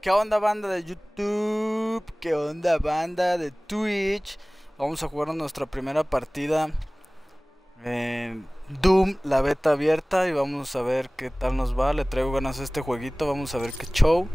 ¿Qué onda banda de YouTube? ¿Qué onda banda de Twitch? Vamos a jugar nuestra primera partida en Doom, la beta abierta y vamos a ver qué tal nos va. Le traigo ganas a este jueguito, vamos a ver qué show.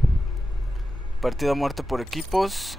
Partida muerte por equipos.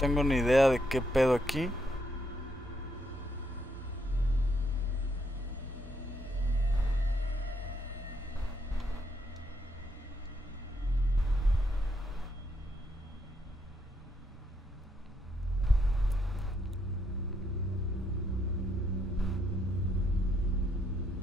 Tengo ni idea de qué pedo aquí.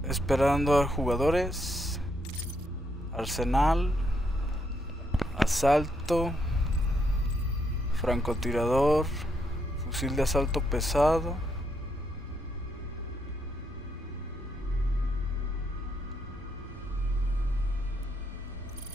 Esperando a jugadores. Arsenal. Asalto. Francotirador. Fusil de asalto pesado.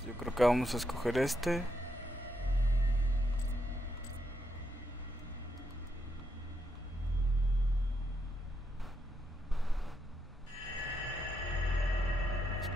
Yo creo que vamos a escoger este.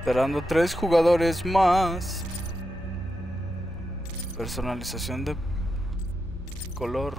Esperando tres jugadores más. Personalización de color.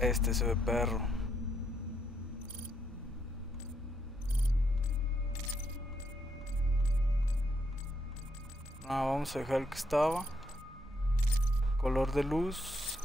Este se ve perro. No, vamos a dejar el que estaba. Color de luz.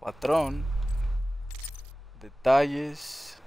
Patrón. Detalles.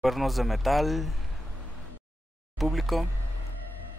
Cuernos de metal. Público.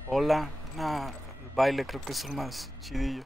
Hola. El baile creo que es el más chidillo.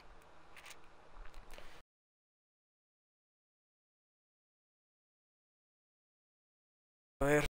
A ver.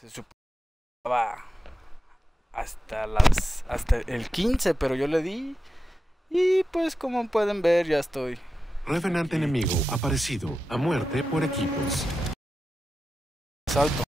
Se supone hasta las hasta el 15, pero yo le di y pues como pueden ver ya estoy. Revenant enemigo aparecido a muerte por equipos. Salto.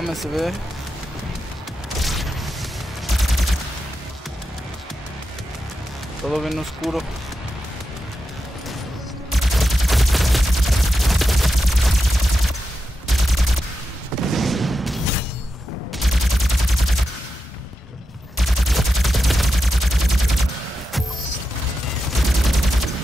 Mames, se ve. Todo bien oscuro.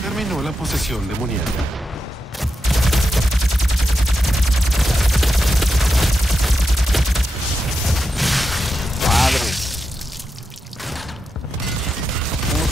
Terminó la posesión demoníaca. Madre. Un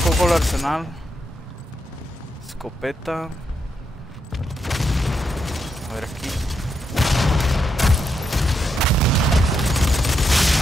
Escopeta. A ver aquí.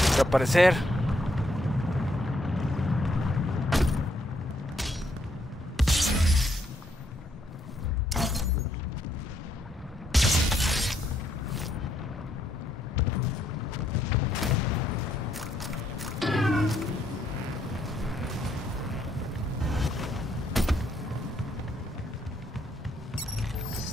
Tiene que aparecer.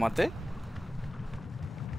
Maté?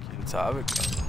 ¿Quién sabe, cabrón?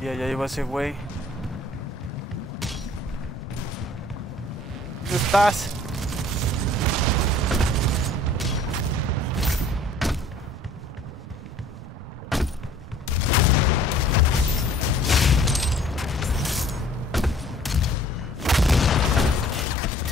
Y allá iba ese güey. ¿Dónde estás?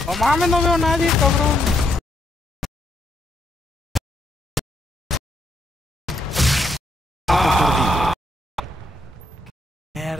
No mames, no veo a nadie, cabrón.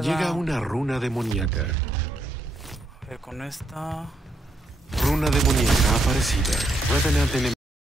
Llega una runa demoníaca. A ver, con esta. Runa demoníaca aparecida. Revenant enemigo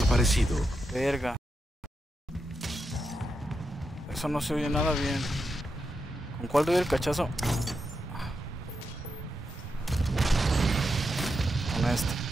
aparecido. Verga. Eso no se oye nada bien. ¿Con cuál doy el cachazo? Con este.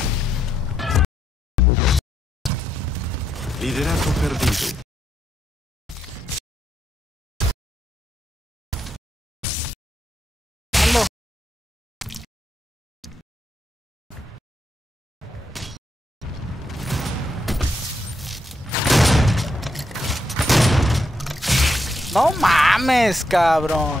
No mames, cabrón.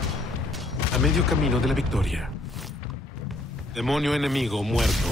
A medio camino de la victoria. Demonio enemigo muerto.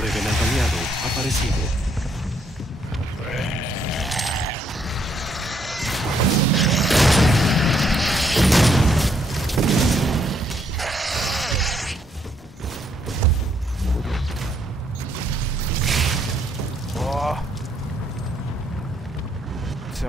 Revenant aliado aparecido.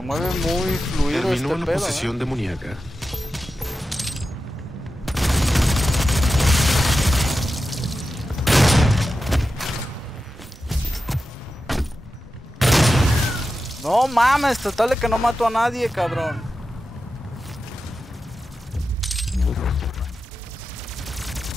Mueve muy fluido Terminó este la pedo. posesión ¿eh? demoníaca. No mames, total de que no mato a nadie, cabrón.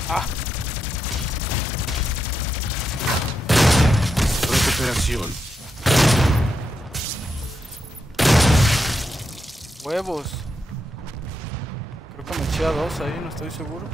Ah, Recuperación. Huevos. Creo que me eché a dos ahí, no estoy seguro.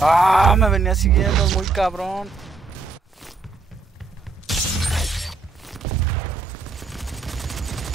Ah, me venía siguiendo, muy cabrón.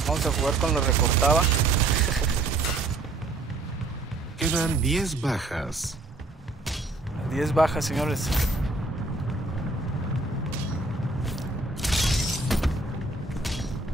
Vamos a jugar con lo recortaba. Quedan 10 bajas. 10 bajas, señores.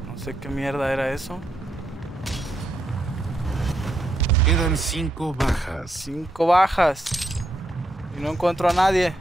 No sé qué mierda era eso. Quedan 5 bajas. 5 bajas. Y no encuentro a nadie.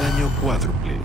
Daño cuádruple.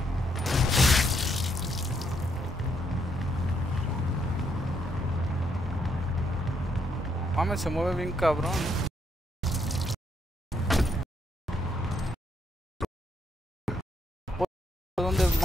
Mames, se mueve bien cabrón. ¿eh?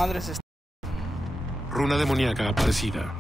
Madres está? Runa demoníaca aparecida.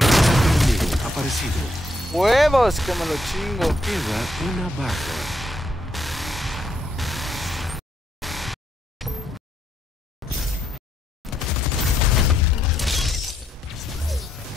Enemigo aparecido. ¡Huevos! Que me lo chingo. Queda una baja.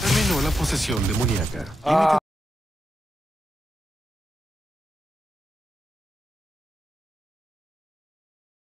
Terminó la posesión demoníaca. Ah.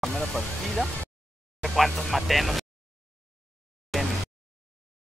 Primera partida. ¿Cuántos maté? No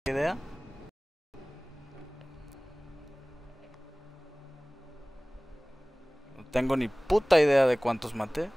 idea. No tengo ni puta idea de cuántos maté.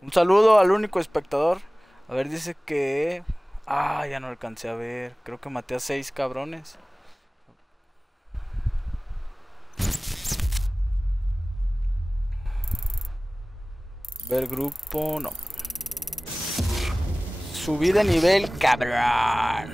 Un saludo al único espectador. A ver, dice que... Ah, ya no alcancé a ver. Creo que maté a seis cabrones. Ver grupo, no. Subí de nivel, cabrón.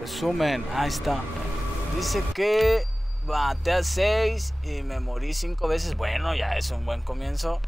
Resumen, ahí está. Dice que maté a 6 y me morí 5 veces. Bueno, ya es un buen comienzo.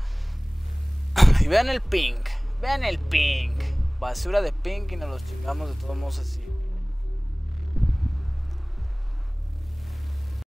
Y vean el ping. Vean el ping. Basura de ping y nos los chingamos de todos modos así.